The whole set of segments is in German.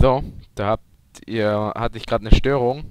So, da habt ihr, hatte ich gerade eine Störung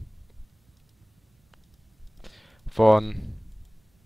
von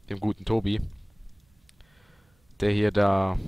dem guten Tobi, der hier da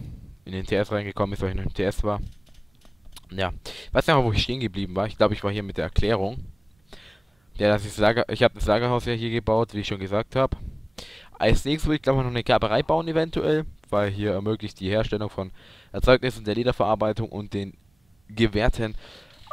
in den TS reingekommen ist, weil ich noch im TS war. Ja, weiß nicht mal, wo ich stehen geblieben war. Ich glaube, ich war hier mit der Erklärung. Ja, das ist Lager. Ich habe das Lagerhaus ja hier gebaut, wie ich schon gesagt habe. Als nächstes würde ich glaube ich noch eine Gerberei bauen eventuell, weil hier ermöglicht die Herstellung von Erzeugnissen der Lederverarbeitung und den gewährten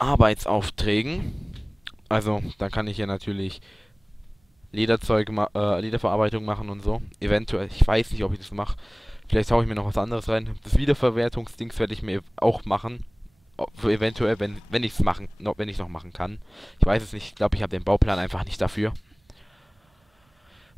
Arbeitsaufträgen. Also, dann kann ich hier natürlich Lederzeug, ma äh, Lederverarbeitung machen und so. Eventuell, ich weiß nicht, ob ich das mache. Vielleicht haue ich mir noch was anderes rein. Das Wiederverwertungsdings werde ich mir auch machen. Für eventuell, wenn, wenn ich es machen, noch, wenn ich noch machen kann. Ich weiß es nicht. Ich glaube, ich habe den Bauplan einfach nicht dafür.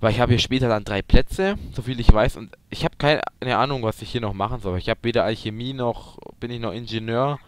Weil ich habe hier später dann drei Plätze, so viel ich weiß. Und ich habe keine Ahnung, was ich hier noch machen soll. Ich habe weder Alchemie noch, bin ich noch Ingenieur.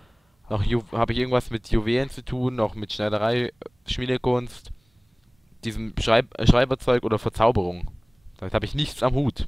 Noch habe ich irgendwas mit Juwelen zu tun, noch mit Schneiderei, Schmiedekunst, diesem Schreib Schreiberzeug oder Verzauberung. Damit habe ich nichts am Hut.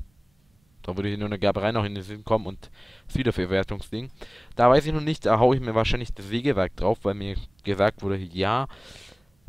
Da würde ich nur eine Gerberei noch in den Sinn kommen und das Wiederverwertungsding. Da weiß ich noch nicht, da haue ich mir wahrscheinlich das Sägewerk drauf, weil mir gesagt wurde, ja,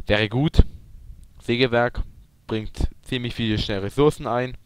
wäre gut. Sägewerk bringt ziemlich viele schnell Ressourcen ein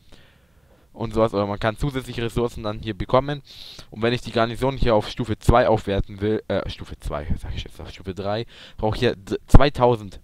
und sowas, oder man kann zusätzliche Ressourcen dann hier bekommen. Und wenn ich die Garnison hier auf Stufe 2 aufwerten will, äh, Stufe 2, sag ich jetzt, auf Stufe 3, brauche ich hier 2000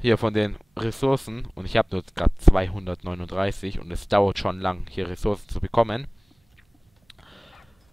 hier von den Ressourcen und ich habe nur gerade 239 und es dauert schon lang, hier Ressourcen zu bekommen.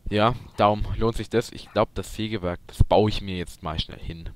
Ja, darum lohnt sich das. Ich glaube, das Sägewerk, das baue ich mir jetzt mal schnell hin.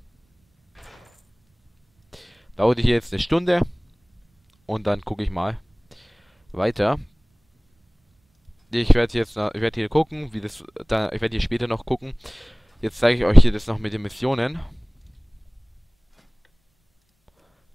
Dauert hier jetzt eine Stunde. Und dann gucke ich mal weiter. Ich werde jetzt, ich werde hier gucken, wie das, da, ich werde hier später noch gucken. Jetzt zeige ich euch hier das noch mit den Missionen.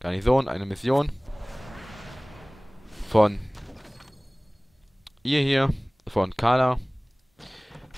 Garnison, eine Mission. Von ihr hier, von Kala.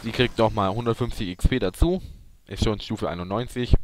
Sie kriegt nochmal 150 XP dazu. Ist schon Stufe 91.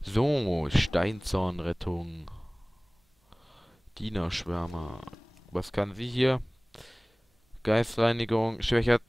So, Steinzornrettung. Dienerschwärmer. Was kann sie hier? Geistreinigung, schwächert,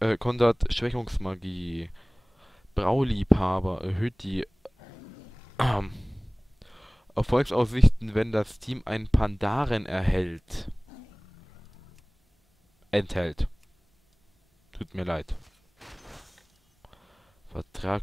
äh, kontert Schwächungsmagie. Brauliebhaber, erhöht die äh, Erfolgsaussichten, wenn das Team einen Pandaren erhält. Enthält. Tut mir leid. Vertrag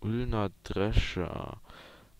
Ulna Drescher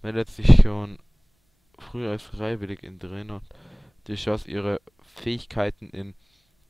meldet sich schon früher als freiwillig in Trainer die Chance, ihre Fähigkeiten in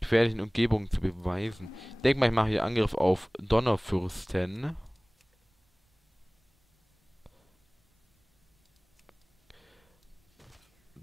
gefährlichen Umgebungen zu beweisen. Ich denke mal, ich mache hier Angriff auf Donnerfürsten.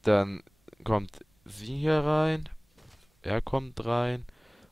Dann kommt sie hier rein. Er kommt rein.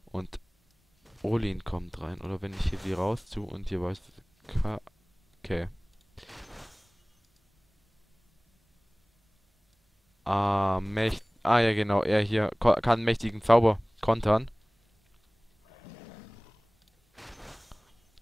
Und Olin kommt rein. Oder wenn ich hier sie raus tue und hier weiß... Okay. Ah, mächt. Ah, ja, genau. Er hier kann mächtigen Zauber kontern.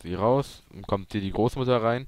Sie raus. Kommt hier die Großmutter rein.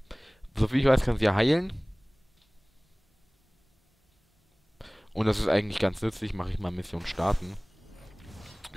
Soviel ich weiß, kann sie heilen. Und das ist eigentlich ganz nützlich. Mache ich mal Mission starten.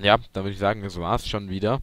Ja, dann würde ich sagen, das war's schon wieder.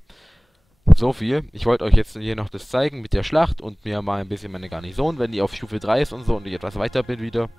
So viel. Ich wollte euch jetzt hier noch das zeigen mit der Schlacht und mir mal ein bisschen meine Garnison, wenn die auf Stufe 3 ist und so und ich etwas weiter bin wieder.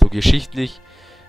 So geschichtlich.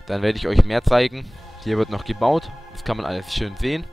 Dann werde ich euch mehr zeigen. Hier wird noch gebaut. Das kann man alles schön sehen.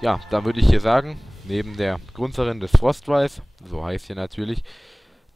Ja, dann würde ich hier sagen, neben der Grundserin des Frostrise, so heißt hier natürlich,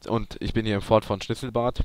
und ich bin hier im Fort von Schnitzelbart,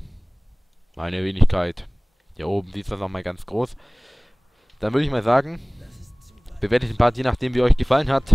meine Wenigkeit, hier oben sieht das nochmal ganz groß, dann würde ich mal sagen, bewertet den Part je nachdem, wie euch gefallen hat.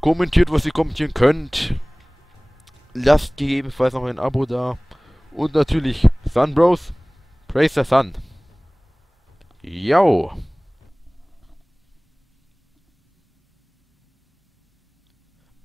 Kommentiert, was ihr kommentieren könnt. Lasst gegebenenfalls noch ein Abo da. Und natürlich Sun Bros. Praise the Sun. Yo.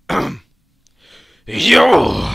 Jo.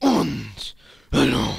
Und hallo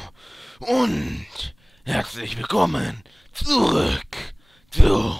und herzlich willkommen zurück zu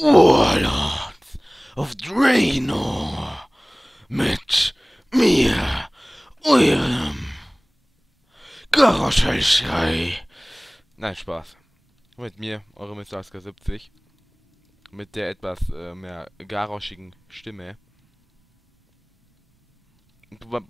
Warlords of Draenor mit mir, eurem Garaschei. Nein, Spaß. Mit mir, eure Mr. 70. Mit der etwas äh, mehr garoschigen Stimme.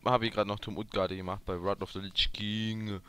habe ich gerade noch Tom Utgarde gemacht bei Rod of the Lich King.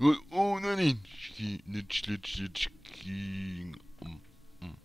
Oh, oh nein, nicht Lich, Lich, Lich King. Um, um,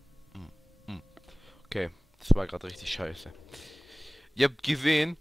um. Okay, das war gerade richtig scheiße. Ihr habt gesehen,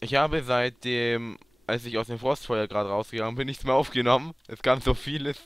ich habe seitdem, als ich aus dem Frostfeuer gerade rausgegangen bin, nichts mehr aufgenommen. Es kam so vieles.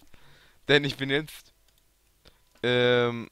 Denn ich bin jetzt ähm,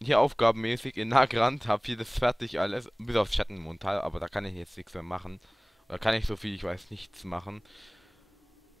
hier aufgabenmäßig in Nagrand, habe hier das fertig alles, bis auf Schattenmontal, aber da kann ich jetzt nichts mehr machen. Da kann ich so viel, ich weiß, nichts machen.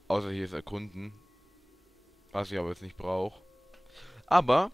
Außer hier ist erkunden. Was ich aber jetzt nicht brauche. Aber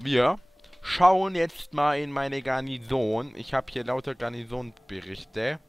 wir schauen jetzt mal in meine Garnison. Ich habe hier lauter Garnisonberichte.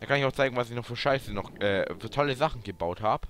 Da kann ich auch zeigen, was ich noch für Scheiße noch, äh, für tolle Sachen gebaut habe.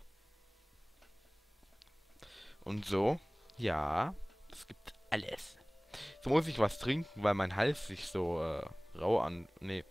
Und so. Ja, es gibt alles. So muss ich was trinken, weil mein Hals sich so äh, rau an... Nee.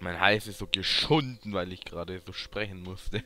Mein Hals ist so geschunden, weil ich gerade so sprechen musste.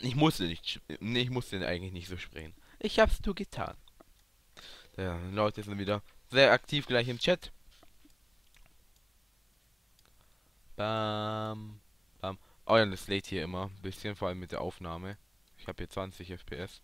Ich musste nicht... Nee, ich musste eigentlich nicht so sprechen. Ich hab's nur getan. Ja, Leute sind wieder sehr aktiv gleich im Chat. Bam. Oh ja, das lädt hier immer ein bisschen, vor allem mit der Aufnahme. Ich habe hier 20 FPS.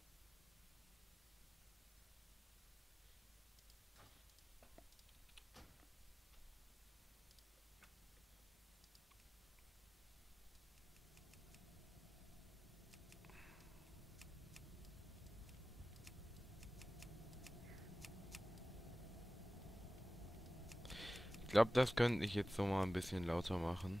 Ich glaube, das könnte ich jetzt so mal ein bisschen lauter machen.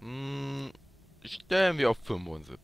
Hm, stellen wir auf 75.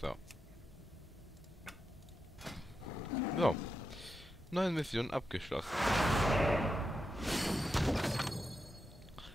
So. So. Neue Mission abgeschlossen.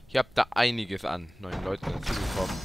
Ich habe da einiges an neuen Leuten dazugekommen.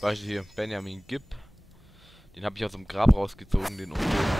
Beispiel hier Benjamin Gibb. Den habe ich aus dem Grab rausgezogen, den Untoten.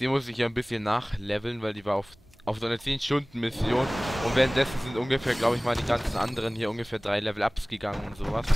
Den muss ich ja ein bisschen nachleveln, weil die war auf, auf so eine 10-Stunden-Mission. Und währenddessen sind ungefähr, glaube ich mal, die ganzen anderen hier ungefähr drei Level-Ups gegangen und sowas.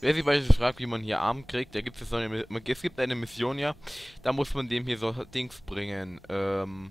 Wer sich beispielsweise fragt, wie man hier Arm kriegt, da gibt es so eine, es gibt eine Mission ja, da muss man dem hier so Dings bringen, ähm,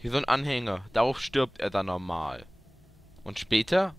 hier so ein Anhänger, darauf stirbt er dann normal. Und später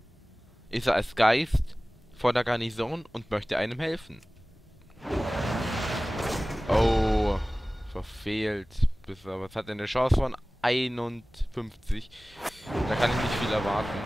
ist er als Geist vor der Garnison und möchte einem helfen. Oh, verfehlt. Aber es hat eine Chance von 51. Da kann ich nicht viel erwarten.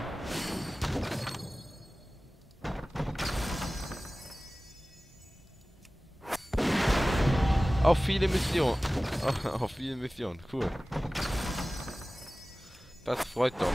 Auf viele Missionen. Auf viele Missionen. Cool. Das freut doch.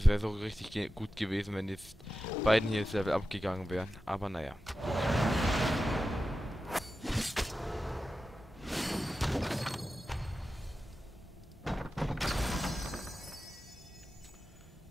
Das wäre so richtig ge gut gewesen, wenn jetzt beiden hier das Level abgegangen wären. Aber naja.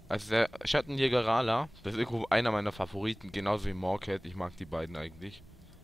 Also der Schattenjäger Rala, das ist einer meiner Favoriten, genauso wie Morcat. Ich mag die beiden eigentlich.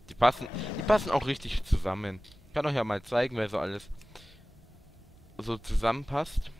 Die passen, die passen auch richtig zusammen. Ich kann euch ja mal zeigen, wer so alles so zusammenpasst.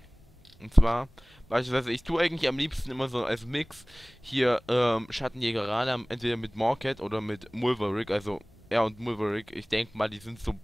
Und zwar, beispielsweise, ich tue eigentlich am liebsten immer so als Mix hier ähm, Schattenjäger Rala, entweder mit Morcat oder mit Mulverick. Also er und Mulverick, ich denke mal, die sind so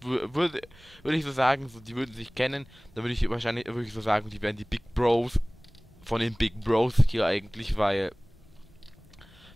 würde würde ich so sagen, so, die würden sich kennen, dann würde ich wahrscheinlich wirklich so sagen, die wären die Big Bros von den Big Bros hier eigentlich, weil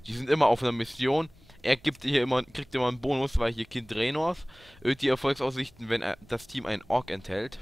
die sind immer auf einer Mission. Er gibt hier immer, kriegt immer einen Bonus, weil hier Kind Renors erhöht die Erfolgsaussichten, wenn er, das Team einen Ork enthält.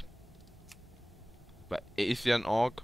Weil er ist ja ein Ork.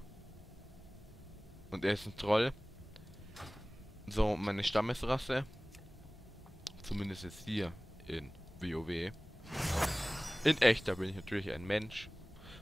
Und er ist ein Troll. So, meine Stammesrasse. Zumindest ist hier in WoW. In echt, da bin ich natürlich ein Mensch.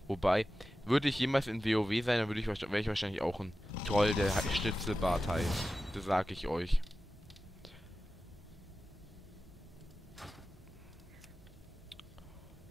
Wobei, würde ich jemals in WoW sein, dann würde ich, wäre ich wahrscheinlich auch ein Troll, der Schnitzelbart heißt. Das sage ich euch.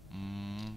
Hm,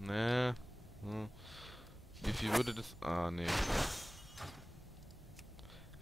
ne. Hm würde das... Ah, nee.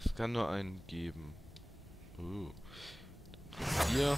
Es kann nur einen geben. Uh. Hier.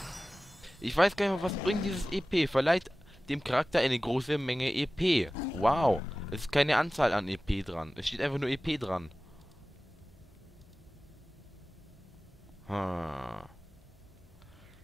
Ich weiß gar nicht was bringt dieses EP. Verleiht dem Charakter eine große Menge EP. Wow. Es ist keine Anzahl an EP dran. Es steht einfach nur EP dran.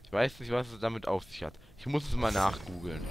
Ich weiß nicht, was es damit auf sich hat. Ich muss es mal nachgoogeln.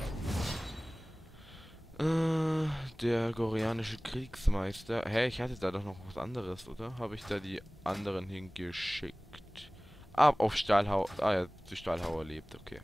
Äh, der koreanische Kriegsmeister. Hä, ich hatte da doch noch was anderes, oder? Habe ich da die anderen hingeschickt? Ah, auf Stahlhauer. Ah ja, zu Stahlhauer lebt, okay.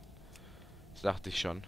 Das dachte ich schon.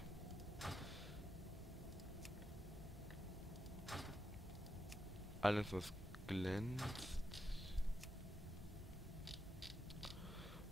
Alles, was glänzt.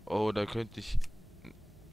Oh, da könnte ich...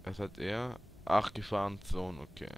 Was hat er? Ach, Gefahrenzone, okay.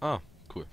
Ah, cool.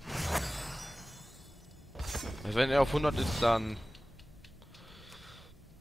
Also wenn er auf 100 ist, dann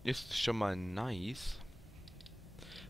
ist schon mal nice.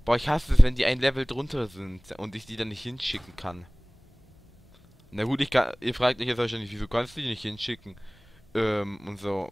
Boah, ich hasse es, wenn die ein Level drunter sind und ich die dann nicht hinschicken kann. Na gut, ich kann, ihr fragt euch jetzt wahrscheinlich, wieso kannst du die nicht hinschicken? Ähm, und so.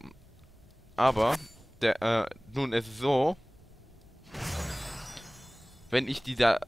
Aber, der, äh, nun, es ist so, wenn ich die da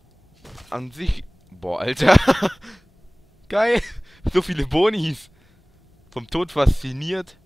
an sich... Boah, Alter. Geil. So viele Bonis. Vom Tod fasziniert.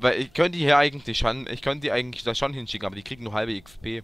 Weil ich könnte hier eigentlich schon, ich könnte die eigentlich da schon hinschicken, aber die kriegen nur halbe XP.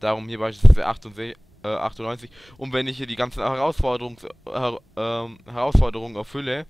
Darum hier beispielsweise 68, äh, 98. Und wenn ich hier die ganzen Herausforderungs, her, ähm, Herausforderungen erfülle,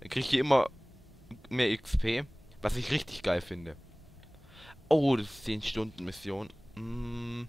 kriege ich hier immer mehr XP. Was ich richtig geil finde. Oh, das ist 10 Stunden Mission. Mm.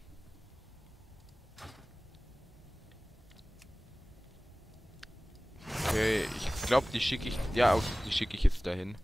Okay, ich glaube, die schicke ich. Ja, die schicke ich jetzt dahin.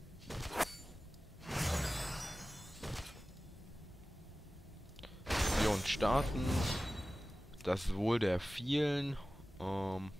Mission starten. Das Wohl der vielen. Ähm,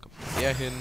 kommt er hin.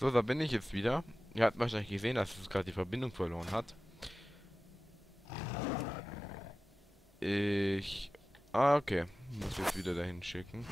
So, da bin ich jetzt wieder. Ihr habt wahrscheinlich gesehen, dass es gerade die Verbindung verloren hat. Ich... Ah, okay. Muss jetzt wieder dahin schicken.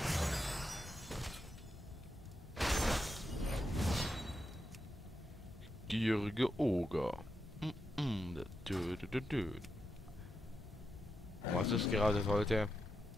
Gierige Oger. Was es gerade sollte.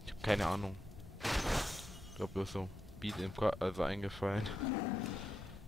Ich habe keine Ahnung. Ich glaube bloß so Beat im Ko also eingefallen.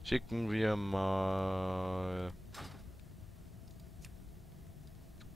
Schicken wir mal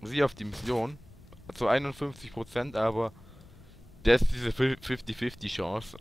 sie auf die Mission. Zu 51%, aber der ist diese 50-50 Chance.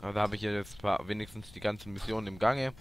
Also da habe ich jetzt wenigstens die ganzen Missionen im Gange.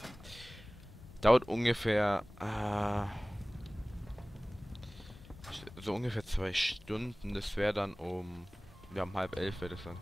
Dauert ungefähr äh, so ungefähr zwei Stunden. Das wäre dann um wir haben halb elf wäre das dann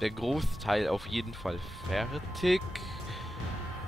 der Großteil auf jeden Fall fertig.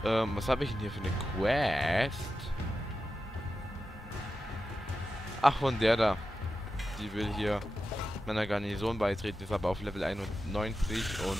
Ähm, was habe ich denn hier für eine Quest? Ach, von der da. Die will hier meiner Garnison beitreten, ist aber auf Level 91 und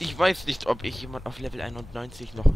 ich weiß nicht, ob ich jemand auf Level 91 noch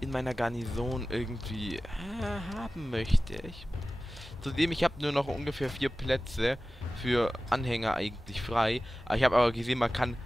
in meiner Garnison irgendwie äh, haben möchte. Ich, zudem, ich habe nur noch ungefähr vier Plätze für Anhänger eigentlich frei. Ich habe aber gesehen, man kann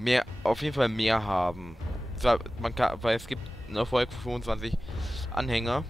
mehr, auf jeden Fall mehr haben. Zwar, man kann, weil es gibt einen Erfolg für 25 Anhänger,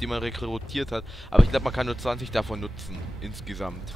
die man rekrutiert hat, aber ich glaube, man kann nur 20 davon nutzen insgesamt.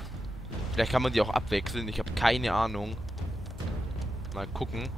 Vielleicht kann man die auch abwechseln, ich habe keine Ahnung. Mal gucken.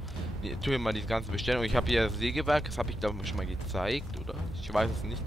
Ich tue mal die ganze Bestellung. Ich habe hier das Sägewerk, das habe ich glaube ich schon mal gezeigt, oder? Ich weiß es nicht.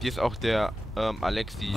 Hier ist auch der ähm, Alexi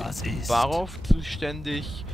Barov zuständig.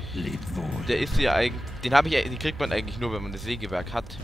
Der ist ja eigentlich, den habe ich, den kriegt man eigentlich nur, wenn man das Sägewerk hat.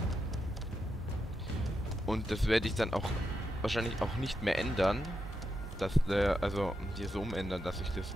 Und das werde ich dann auch wahrscheinlich auch nicht mehr ändern. Dass der, also hier so umändern, dass ich das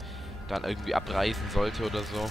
dann irgendwie abreißen sollte oder so.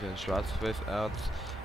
Den Schwarzweißerz.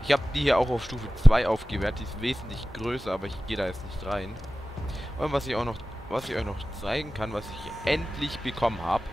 Ich habe die hier auch auf Stufe 2 aufgewertet. Die ist wesentlich größer, aber ich gehe da jetzt nicht rein. Und was ich auch noch, was ich euch noch zeigen kann, was ich endlich bekommen habe.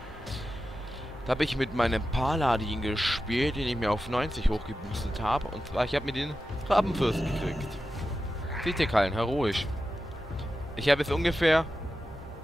Da habe ich mit meinem Paladin gespielt, den ich mir auf 90 hochgeboostet habe. Und zwar, ich habe mir den Rabenfürst gekriegt. Kritikallen, heroisch. Ich habe jetzt ungefähr,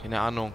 keine Ahnung,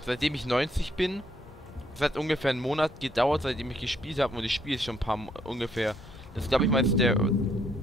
seitdem ich 90 bin, es hat ungefähr einen Monat gedauert, seitdem ich gespielt habe und ich spiele schon ein paar ungefähr. Das glaube ich mal ist der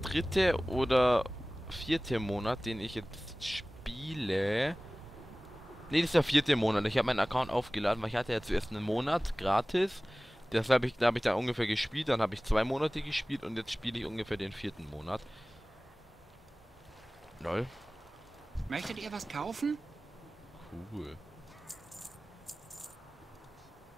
dritte oder vierte Monat, den ich jetzt spiele. Ne, das ist der vierte Monat. Ich habe meinen Account aufgeladen, weil ich hatte ja zuerst einen Monat gratis. Das habe ich, da habe ich da ungefähr gespielt, dann habe ich zwei Monate gespielt und jetzt spiele ich ungefähr den vierten Monat. Lol. Möchtet ihr was kaufen? Cool.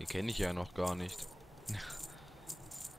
Die kenne ich ja noch gar nicht.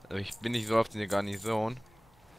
also ich bin nicht so oft in der Garnison.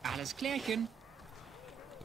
Alles klärchen.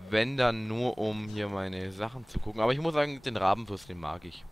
Wenn dann nur, um hier meine Sachen zu gucken. Aber ich muss sagen, den Rabenfürst, den mag ich.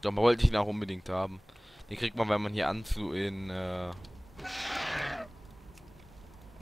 Doch wollte ich ihn auch unbedingt haben. Den kriegt man, wenn man hier anzu in, äh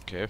Okay.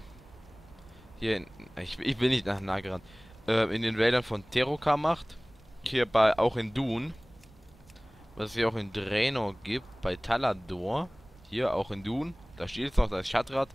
Hier in, ich, ich will nicht nach Nageran. Äh, in den Wäldern von Teroka macht. Hier bei, auch in Dun. Was es hier auch in Draenor gibt, bei Talador. Hier auch in Dun. Da steht jetzt noch das Schadrad.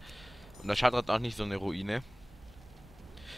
Und das Schadrad auch nicht so eine Ruine.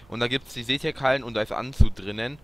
Und da gibt es die Seetierkallen und da ist Anzu drinnen.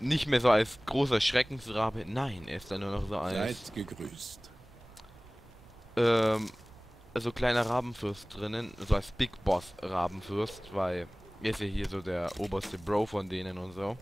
Nicht mehr so als großer Schreckensrabe. Nein, er ist dann nur noch so als. Seid gegrüßt. Ähm, also kleiner Rabenfürst drinnen. So als Big Boss Rabenfürst, weil er ist ja hier so der oberste Bro von denen und so.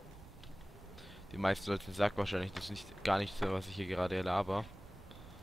Die meisten Leute sagen wahrscheinlich das nicht gar nicht so, was ich hier gerade laber.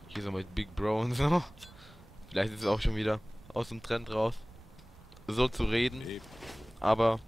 Hier so mit Big Bro und so. Vielleicht ist es auch schon wieder aus dem Trend raus. So zu reden. Aber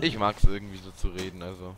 ich mag es irgendwie so zu reden, also.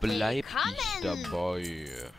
Bleib ich Willkommen. dabei.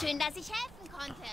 Schön, dass ich helfen konnte.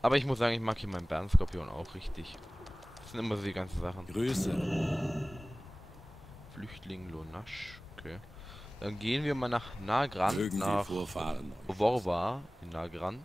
Aber ich muss sagen, ich mag hier meinen Bernskorpion auch richtig. Das sind immer so die ganzen Sachen. Grüße. Flüchtling Lonasch. Okay. Dann gehen wir mal nach Nagrand, Mögen nach Vorfahren Worwa in Nagrand.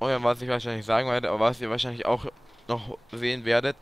Oh ja, was ich wahrscheinlich sagen werde, aber was ihr wahrscheinlich auch noch sehen werdet.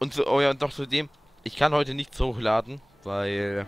Und so, oh ja, und doch zudem, ich kann heute nichts hochladen, weil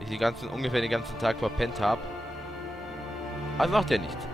ich die ganzen, ungefähr den ganzen Tag verpennt habe. Also macht ja nichts.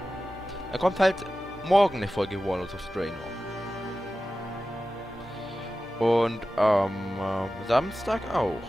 Da kommt halt morgen eine Folge Warlords of Draenor. Und am äh, Samstag auch.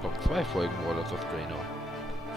Kommen zwei Folgen Warlords of Draenor.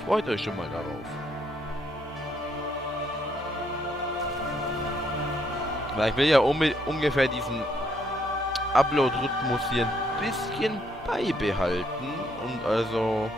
Freut euch schon mal darauf. Weil ich will ja ungefähr diesen Upload-Rhythmus hier ein bisschen beibehalten. Und also...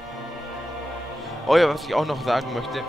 Oh ja, was ich auch noch sagen möchte,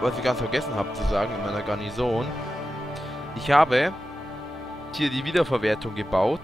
was ich ganz vergessen habe zu sagen in meiner Garnison. Ich habe hier die Wiederverwertung gebaut.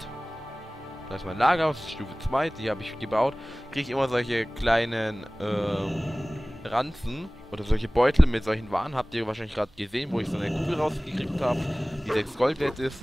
Das ist mein Lagerhaus, Stufe 2, die habe ich gebaut. Kriege ich immer solche kleinen ähm, Ranzen oder solche Beutel mit solchen Waren. Habt ihr wahrscheinlich gerade gesehen, wo ich so eine Kugel rausgekriegt habe, die 6 Gold wert ist.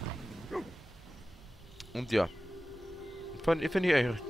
Und ja. Finde find ich echt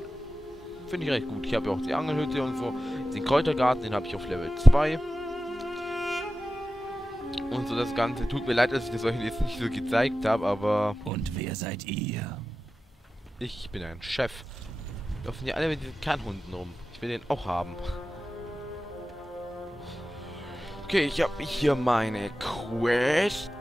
Finde ich recht gut. Ich habe ja auch die Angelhütte und so. Den Kräutergarten, den habe ich auf Level 2. Und so das Ganze. Tut mir leid, dass ich das euch jetzt nicht so gezeigt habe, aber Und wer seid ihr? ich bin ein Chef. Laufen die alle mit diesen Kernhunden rum. Ich will den auch haben. Okay, ich habe hier meine Quest.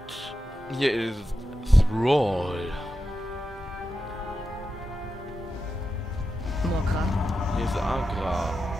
Hier ist Thrall. Mokra, Hier ist Agra.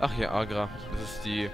Ach ja, Agra. Das ist die...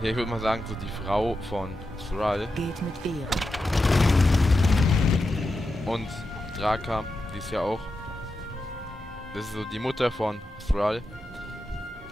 Ja, ich würde mal sagen, so die Frau von Thrall. geht mit Ehre. Und Draka, die ist ja auch. Das ist so die Mutter von Thrall.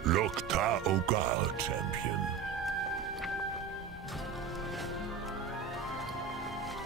Lokta Ogar Champion.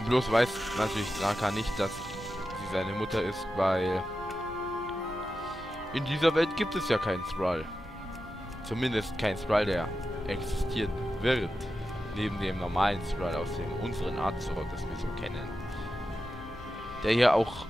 Bloß weiß natürlich Draka nicht, dass sie seine Mutter ist, weil in dieser Welt gibt es ja keinen Thrall. Zumindest kein Thrall, der existiert wird. Neben dem normalen Thrall aus dem unseren Azeroth, das wir so kennen. Der hier auch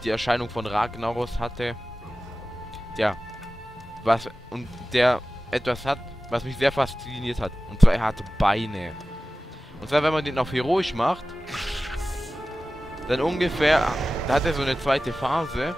die Erscheinung von Ragnaros hatte. Ja, was und der etwas hat, was mich sehr fasziniert hat. Und zwar er hatte Beine. Und zwar, wenn man den auf heroisch macht, dann ungefähr, da hat er so eine zweite Phase.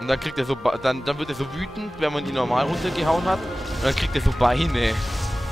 Und dann kriegt er so, dann, dann wird er so wütend, wenn man ihn normal runtergehauen hat. Und dann kriegt er so Beine.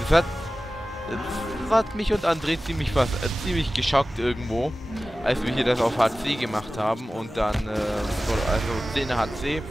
Das hat, das hat mich und André ziemlich fast, äh, ziemlich geschockt irgendwo, als wir hier das auf HC gemacht haben und dann, äh, so, also 10 HC,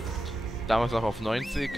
damals noch auf 90.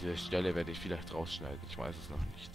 Diese Stelle werde ich vielleicht rausschneiden, ich weiß es noch nicht.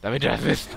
Damit ihr das wisst.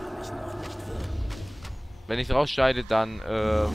Wenn ich rausschneide, dann ähm,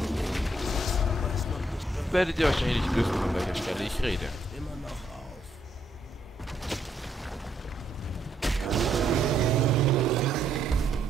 werdet ihr wahrscheinlich wissen, von welcher Stelle ich rede.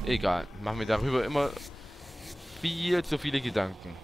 Egal, machen wir darüber immer viel zu viele Gedanken.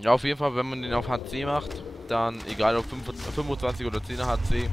Ja, auf jeden Fall, wenn man den auf HC macht, dann, egal ob 25 oder 10er HC,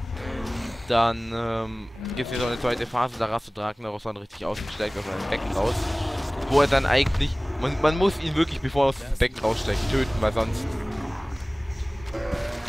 dann ähm, gibt es hier so eine zweite Phase, da rastet Ragnaros dann richtig aus und steigt aus seinem Becken raus. Wo er dann eigentlich, man, man muss ihn wirklich, bevor er aus dem Becken raussteigt, töten, weil sonst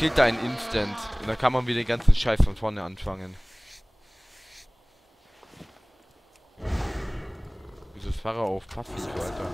killt er einen Instant. Und dann kann man wieder den ganzen Scheiß von vorne anfangen. Wieso ist Pfarrer auf passiv, Alter?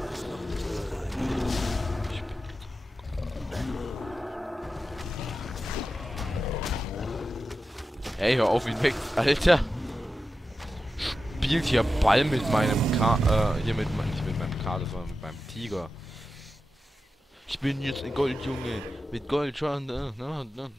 Ey, hör auf ihn weg, Alter. Spielt hier Ball mit meinem K, äh, hier mit, nicht mit meinem Kader, sondern mit meinem Tiger. Ich bin jetzt ein Goldjunge, mit Gold schon, ne, ne, ne.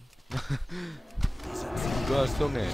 Goldjunge.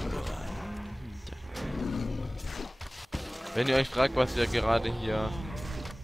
Wenn ihr euch fragt, was ich gerade hier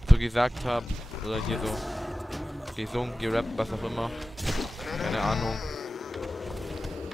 so gesagt habe, oder hier so gesungen, gerappt, was auch immer, keine Ahnung.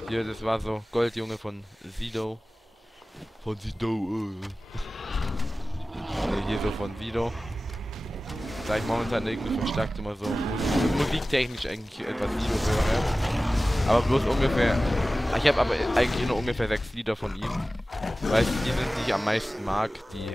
Hier, das war so Goldjunge von Sido. Von Sido, äh. Hier so von Sido. Da ich momentan irgendwie verstärkt immer so Musik, musiktechnisch eigentlich etwas Sido höre. Aber bloß ungefähr. Ich habe aber eigentlich nur ungefähr sechs Lieder von ihm. Weil die sind, die ich am meisten mag. Die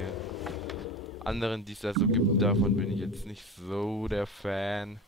anderen, die es da so gibt, davon bin ich jetzt nicht so der Fan.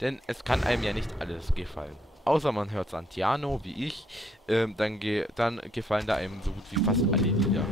Denn es kann einem ja nicht alles gefallen. Außer man hört Santiano, wie ich, ähm, dann, ge dann gefallen da einem so gut wie fast alle Lieder.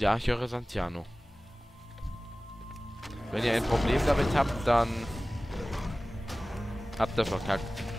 Und ja, ich höre Santiano. Wenn ihr ein Problem damit habt, dann habt ihr verkackt.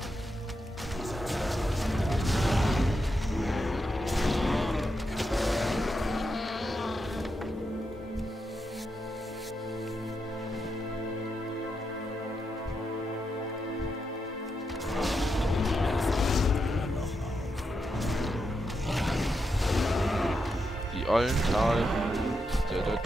Da, da.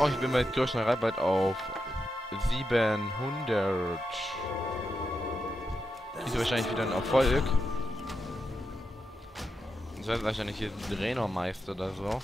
Oh, ich bin mit Durchschnittsrei bald auf 700. Ist wahrscheinlich wieder ein Erfolg. Das heißt wahrscheinlich hier Trainermeister oder so.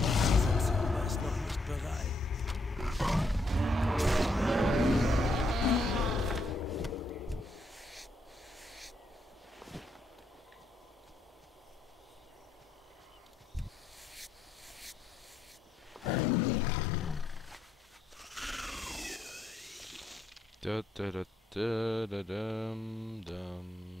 Da, da, da, da, da, dam, dam,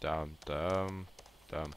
dam, dam, dam.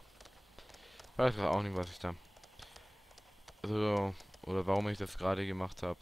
Weiß gerade auch nicht, was ich da... So, oder warum ich das gerade gemacht habe.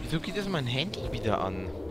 Wieso geht jetzt mein Handy wieder an?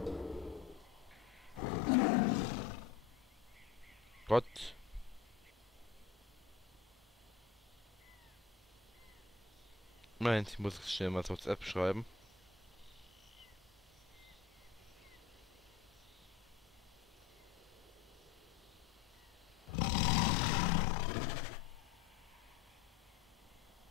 Moment, ich muss schnell mal WhatsApp schreiben.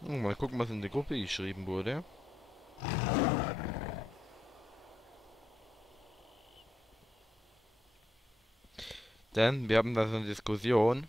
Mal gucken, was in der Gruppe geschrieben wurde. Denn wir haben da so eine Diskussion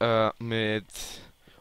äh, mit,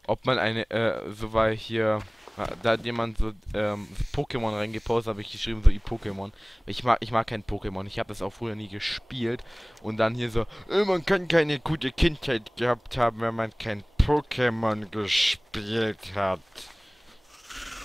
ob man eine, äh, so war hier, äh, da hat jemand so ähm, Pokémon reingepostet, habe ich geschrieben, so i Pokémon. Ich mag, ich mag kein Pokémon, ich habe das auch früher nie gespielt. Und dann hier so, äh, man kann keine gute Kindheit gehabt haben, wenn man kein Pokémon gespielt hat.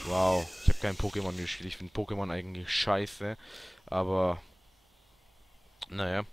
Wow, ich habe kein Pokémon gespielt. Ich finde Pokémon eigentlich scheiße. Aber, naja.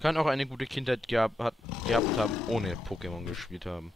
Kann auch eine gute Kindheit gehabt, gehabt haben, ohne Pokémon gespielt haben.